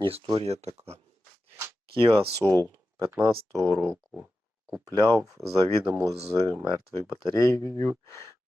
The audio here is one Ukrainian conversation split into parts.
Історія така. Kia Soul 15-го року купляв завідомо з мертвою батареєю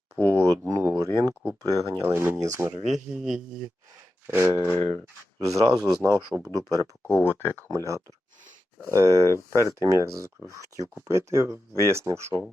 по дну ринку. Приганяли мені з Норвегії її. Е, зразу знав, що буду перепаковувати акумулятор. Е, перед тим, як хотів купити, вияснив, що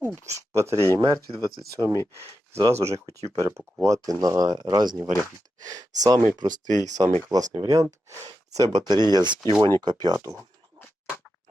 ну, батареї мертві 27 зразу вже хотів перепакувати на різні варіанти. Самий простий, самий класний варіант це батарея з Іоніка 5.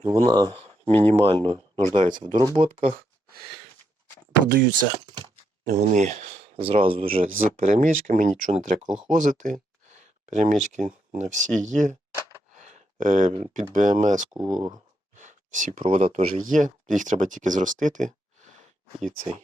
Вона мінімально нуждається в дороботках. Продаються вони зразу вже з перемичками, нічого не треба колхозити. Перемички на всі є. Е, Під БМС-ку всі провода теж є. Їх треба тільки зростити. І цей.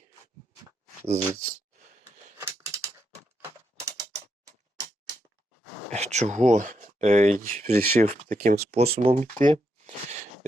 Чого е, вирішив таким способом йти?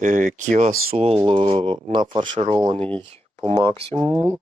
Е, Soul е, нафарширований по максимуму.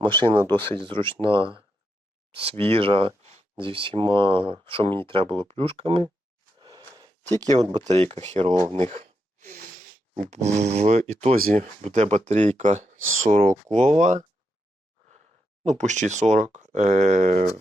Машина досить зручна, свіжа, зі всіма, що мені треба було плюшками. Тільки от батарейка херова в них. В ітозі буде батарейка 40 ну, почти 40. Е,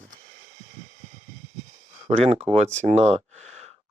ринкова ціна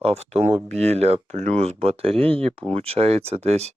автомобіля плюс батареї получається десь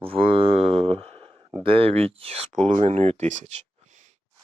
в 9,5 тисяч.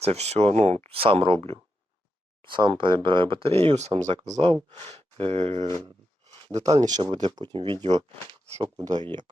Це все, ну, сам роблю. Сам перебираю батарею, сам заказав. Е, детальніше буде потім відео, що куди і як.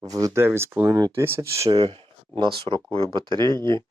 В 9,5 тисяч е, на 40 батареї.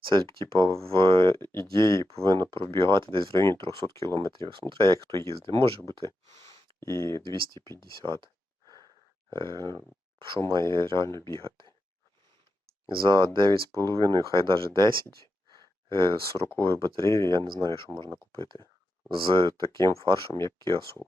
Це, типа, в ідеї повинно пробігати десь в районі 300 км. Смотря, як хто їздить. Може бути і 250. Е, що має реально бігати. За 9,5, хай навіть 10 е, 40 батареї я не знаю, що можна купити. З таким фаршем, як Kia Soul.